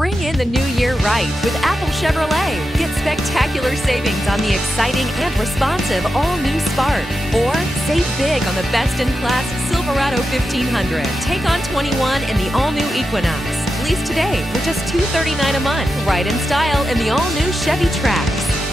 Bring in the new year right with Apple Chevrolet. Get spectacular savings on the exciting and responsive all new Spark. Or save big on the best in class Silverado 1500. Take on 21 in the all new Equinox. Lease today for just $239 a month. Ride in style in the all new Chevy Trax.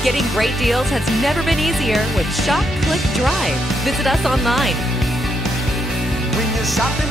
Getting great deals has never been easier with Shop Click Drive. Visit us online. When you're shopping